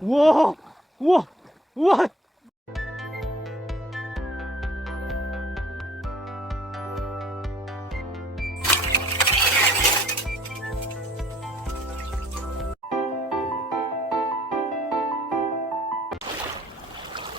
우와 우와 우와.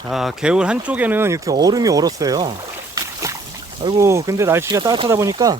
자 개울 한쪽에는 이렇게 얼음이 얼었어요. 아이고 근데 날씨가 따뜻하다 보니까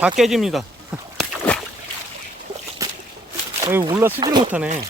다 깨집니다 올라. 쓰지를 못하네.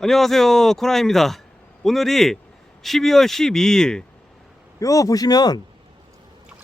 안녕하세요. 코나입니다. 오늘이 12월 12일. 요 보시면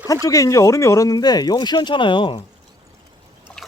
한쪽에 이제 얼음이 얼었는데 영 시원찮아요.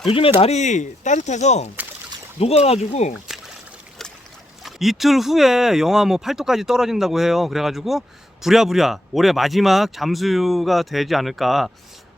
요즘에 날이 따뜻해서 녹아가지고 이틀 후에 영하 뭐 8도까지 떨어진다고 해요. 그래가지고 부랴부랴 올해 마지막 잠수가 되지 않을까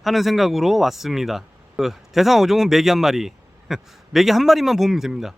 하는 생각으로 왔습니다. 그 대상 어종은 메기 한 마리. 메기 한 마리만 보면 됩니다.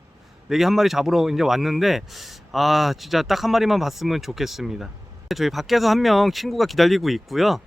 메기 한 마리 잡으러 이제 왔는데 아 진짜 딱 한 마리만 봤으면 좋겠습니다. 저희 밖에서 한 명 친구가 기다리고 있고요.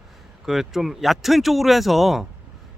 그 좀 얕은 쪽으로 해서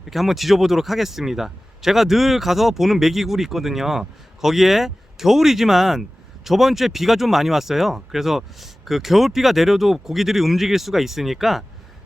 이렇게 한번 뒤져보도록 하겠습니다. 제가 늘 가서 보는 메기굴이 있거든요. 거기에 겨울이지만 저번 주에 비가 좀 많이 왔어요. 그래서 그 겨울비가 내려도 고기들이 움직일 수가 있으니까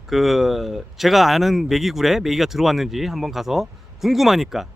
그 제가 아는 메기굴에 메기가 들어왔는지 한번 가서 궁금하니까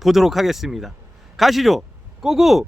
보도록 하겠습니다. 가시죠. 고고!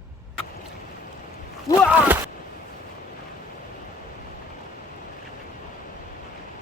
우와!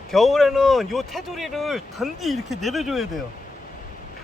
겨울에는 요 테두리를 단디 이렇게 내려줘야 돼요.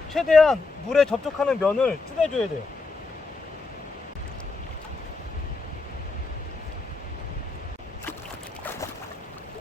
최대한 물에 접촉하는 면을 줄여줘야 돼요.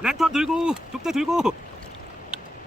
랜턴 들고 족대 들고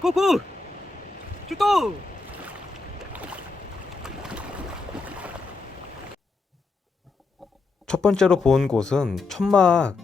고고 출동 첫 번째로 본 곳은 천막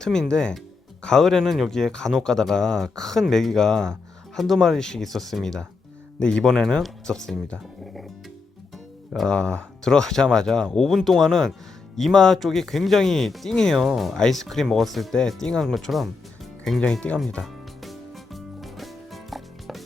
틈인데 가을에는 여기에 간혹 가다가 큰 메기가 한두 마리씩 있었습니다. 근데 이번에는 없었습니다. 아, 들어가자마자 5분 동안은 이마 쪽이 굉장히 띵해요. 아이스크림 먹었을 때 띵한 것처럼 굉장히 띵합니다.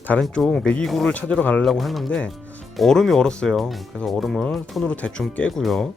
다른 쪽 메기구를 찾으러 가려고 했는데 얼음이 얼었어요. 그래서 얼음을 손으로 대충 깨고요.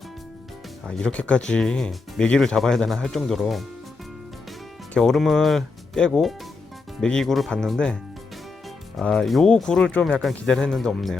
아, 이렇게까지 메기를 잡아야 되나 할 정도로 이렇게 얼음을 깨고 메기구를 봤는데 아, 요 굴을 좀 약간 기대를 했는데 없네요.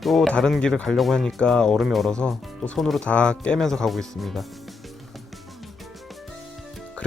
또 다른 길을 가려고 하니까 얼음이 얼어서 또 손으로 다 깨면서 가고 있습니다.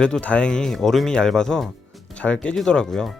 그래도 다행히 얼음이 얇아서 잘 깨지더라고요.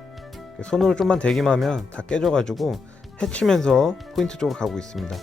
손으로 좀만 대기만 하면 다 깨져가지고 헤치면서 포인트 쪽으로 가고 있습니다.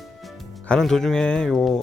가는 도중에 요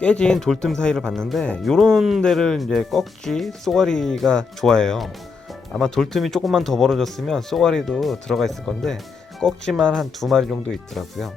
깨진 돌틈 사이를 봤는데 요런 데를 이제 꺽지 쏘가리가 좋아해요. 아마 돌틈이 조금만 더 벌어졌으면 쏘가리도 들어가 있을 건데 꺽지만 한 두 마리 정도 있더라고요.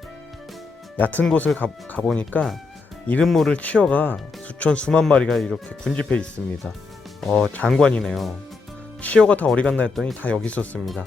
얕은 곳을 가, 가보니까 이름 모를 치어가 수천 수만 마리가 이렇게 군집해 있습니다. 어 장관이네요. 치어가 다 어디 갔나 했더니 다 여기 있었습니다.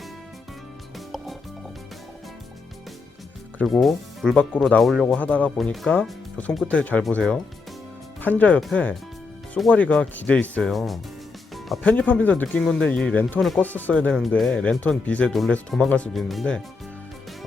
그리고 물 밖으로 나오려고 하다가 보니까 저 손끝에 잘 보세요. 판자 옆에 쏘가리가 기대 있어요. 아, 편집하면서 느낀 건데 이 랜턴을 껐었어야 되는데 랜턴 빛에 놀래서 도망갈 수도 있는데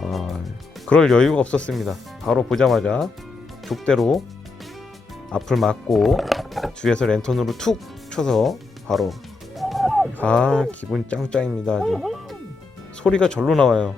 아, 그럴 여유가 없었습니다. 바로 보자마자 족대로 앞을 막고 뒤에서 랜턴으로 툭 쳐서 바로. 아 기분 짱짱입니다 아주. 소리가 절로 나와요.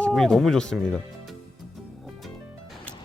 기분이 너무 좋습니다.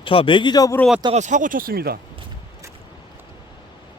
자 메기 잡으러 왔다가 사고 쳤습니다.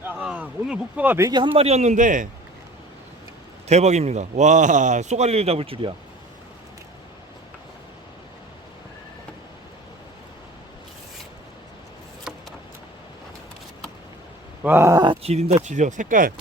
야, 오늘 목표가 메기 한 마리였는데 대박입니다. 와 쏘가리를 잡을 줄이야 와 지린다 지려 색깔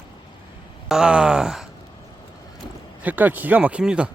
아 색깔 기가 막힙니다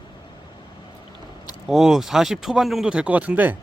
오, 40 초반 정도 될 것 같은데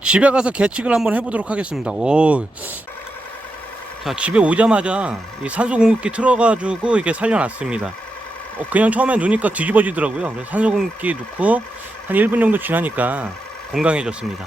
집에 가서 개측을 한번 해보도록 하겠습니다. 오. 자, 집에 오자마자 이 산소 공급기 틀어가지고 이게 살려놨습니다. 어, 그냥 처음에 누니까 뒤집어지더라고요. 그래서 산소 공급기 넣고 한 1분 정도 지나니까 건강해졌습니다.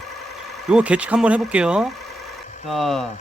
요거 개측 한번 해볼게요. 자.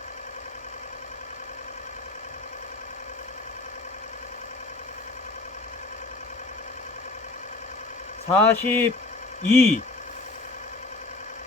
사십이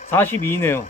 42네요.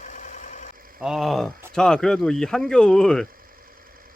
아, 자, 그래도 이 한겨울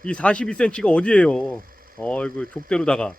이 42cm가 어디예요? 어이구, 족대로다가.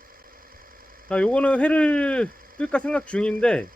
자, 요거는 회를 뜰까 생각 중인데,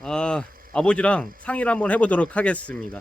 아, 아버지랑 상의를 한번 해보도록 하겠습니다.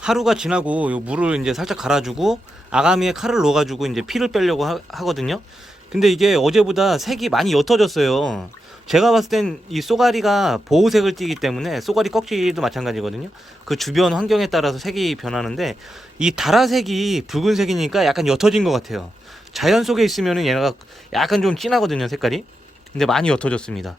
하루가 지나고 요 물을 이제 살짝 갈아주고 아가미에 칼을 넣어가지고 이제 피를 빼려고 하, 하거든요. 근데 이게 어제보다 색이 많이 옅어졌어요. 제가 봤을 땐 이 쏘가리가 보호색을 띠기 때문에 쏘가리 꺽지도 마찬가지거든요. 그 주변 환경에 따라서 색이 변하는데 이 다라색이 붉은색이니까 약간 옅어진 것 같아요. 자연 속에 있으면은 얘가 약간 좀 진하거든요, 색깔이. 근데 많이 옅어졌습니다.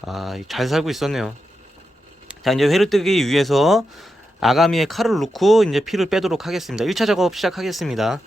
아, 잘 살고 있었네요. 자, 이제 회를 뜨기 위해서 아가미에 칼을 넣고 이제 피를 빼도록 하겠습니다. 1차 작업 시작하겠습니다.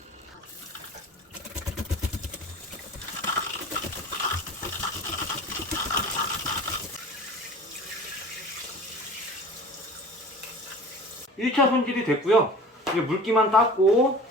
일차 손질이 됐고요. 이제 물기만 닦고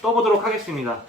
떠보도록 하겠습니다.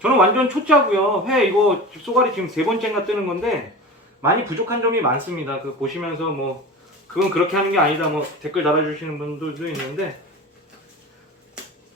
저는 완전 초짜고요. 회 이거 쏘가리 지금 세 번째인가 뜨는 건데 많이 부족한 점이 많습니다. 그 보시면서 뭐 그건 그렇게 하는 게 아니다 뭐 댓글 달아주시는 분들도 있는데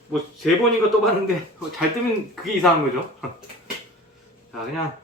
뭐 세 번인가 떠봤는데 잘 뜨면 그게 이상한 거죠. 자 그냥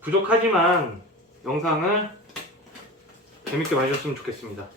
부족하지만 영상을 재밌게 봐주셨으면 좋겠습니다.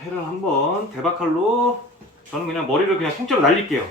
자 회를 한번 대박칼로 저는 그냥 머리를 그냥 통째로 날릴게요.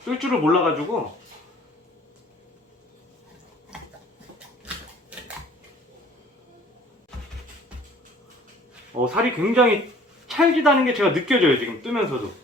쓸 줄을 몰라가지고 어, 살이 굉장히 찰지다는 게 제가 느껴져요, 지금 뜨면서도.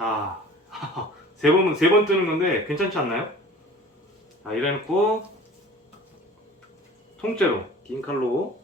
자, 세 번, 세 번 뜨는 건데 괜찮지 않나요? 자, 이래놓고 통째로 긴 칼로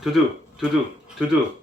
두둑, 두둑, 두둑,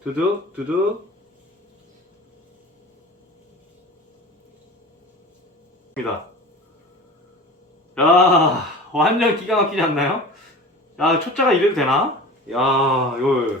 두둑, 두둑. 입니다. 야, 완전 기가 막히지 않나요? 야, 초짜가 이래도 되나? 야, 이거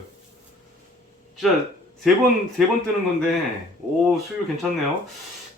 진짜 세 번 세 번 뜨는 건데 오 수율 괜찮네요.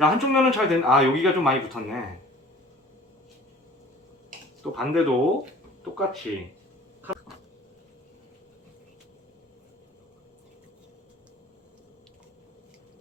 야 한쪽 면은 잘 된. 아 여기가 좀 많이 붙었네. 또 반대도 똑같이.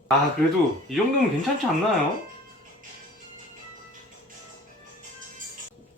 아 그래도 이 정도면 괜찮지 않나요?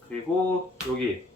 그리고 여기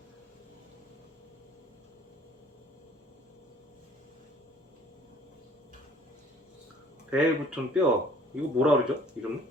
배에 붙은 뼈 이거 뭐라 그러죠? 이름?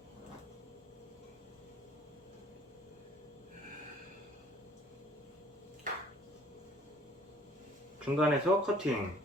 중간에서 커팅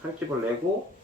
칼집을 내고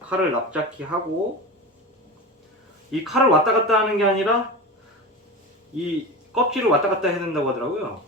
칼을 납작히 하고 이 칼을 왔다 갔다 하는 게 아니라 이 껍질을 왔다 갔다 해야 된다고 하더라고요.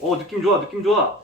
어 느낌 좋아 느낌 좋아.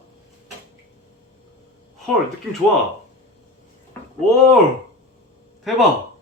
헐 느낌 좋아. 오 대박.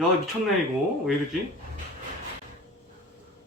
야 미쳤네 이거. 왜 이러지?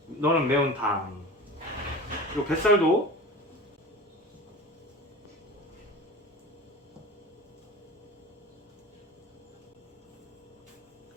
너는 매운탕 그리고 뱃살도?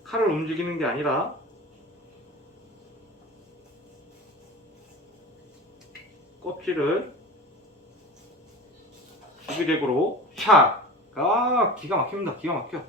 칼을 움직이는 게 아니라 껍질을 주기대구로 샥! 아 기가 막힙니다. 기가 막혀.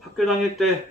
학교 다닐 때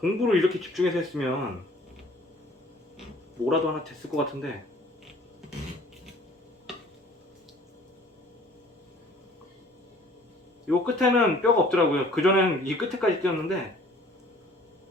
공부를 이렇게 집중해서 했으면 뭐라도 하나 됐을 것 같은데. 요 끝에는 뼈가 없더라고요. 그전엔 이 끝에까지 띄었는데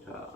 자,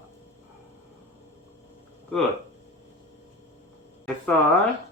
끝. 뱃살.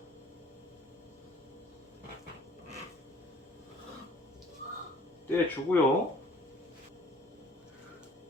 떼주고요.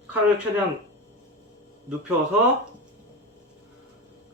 칼을 최대한 눕혀서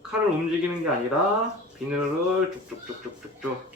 칼을 움직이는 게 아니라 비늘을 쭉쭉쭉쭉쭉쭉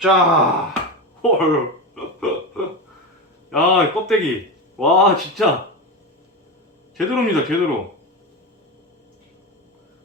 자, 헐. 야, 이 껍데기. 와, 진짜. 제대로입니다, 제대로.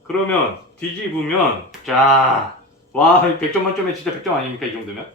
그러면 뒤집으면 자, 와, 100점 만점에 진짜 100점 아닙니까, 이 정도면?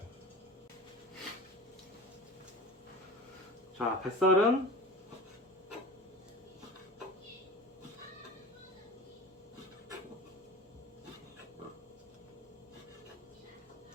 자, 뱃살은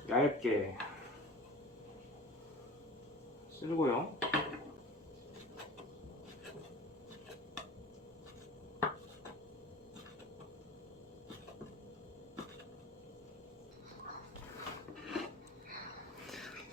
얇게 쓸고요.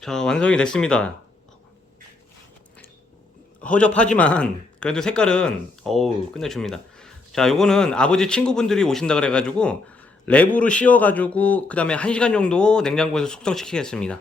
자, 완성이 됐습니다. 허접하지만 그래도 색깔은 어우 끝내줍니다. 자, 요거는 아버지 친구분들이 오신다 그래가지고 랩으로 씌워가지고 그 다음에 1시간 정도 냉장고에서 숙성시키겠습니다.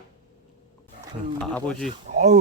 아, 아버지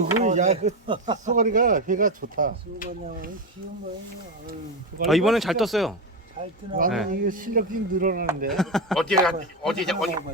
그, 야, 그 쏘가리가 회가 좋다. 아, 이번엔 잘 떴어요. 잘 뜨나. 완전 이거 실력이 늘어나는데. 어제 어제 어제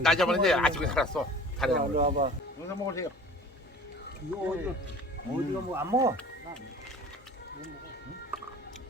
날 잡았는데 아직은 살았어. 다른 와봐. 영상 먹으세요. 이거 어디 어디가 뭐 안 먹어?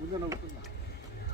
운전하고 끝나.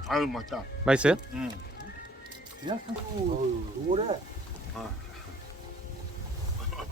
아유 맛있다. 맛있어요? 응. 그냥 오래.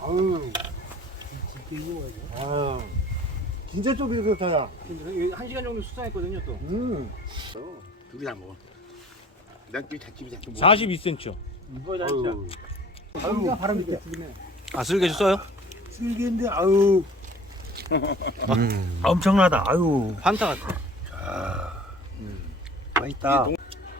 아유, 지키고 가죠. 아, 진짜 쪽이 그렇다. 1시간 정도 숙성했거든요 또. 음, 두개 다 먹어. 난또 잣집이 자꾸 먹어. 42cm. 이거 진짜. 아유, 바로 밑에 죽이네. 아, 쓸개 줬어요? 쓸개인데 아유. 음. 엄청나다. 아유. 환타 같아. 맛있다.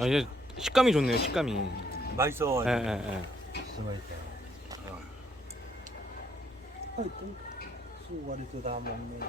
아, 이제 식감이 좋네요, 식감이. 맛있어. 예, 예, 예. 진짜 맛있다. 하여튼 수고가리도 다 먹네.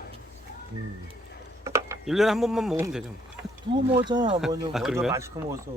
1년에 한 번만 먹으면 되죠. 두고 먹었잖아. 먼저 아, 먼저 그런가요? 맛있게 먹었어.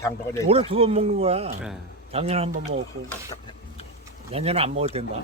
장도가 내. 올해 두 번 먹는 거야. 예. 작년에 한 번 먹었고. 내년에 안 먹어도 된다.